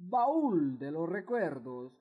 Baúl de los recuerdos.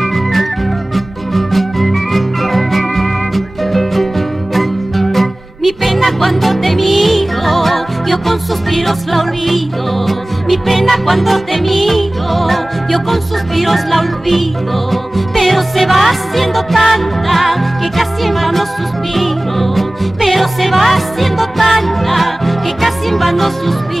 Mi pena cuando te miro, yo con suspiros la olvido. Mi pena cuando te miro, yo con suspiros la olvido. Pero se va haciendo tanta que casi en vano suspiro. Pero se va haciendo tanta que casi en vano suspiro.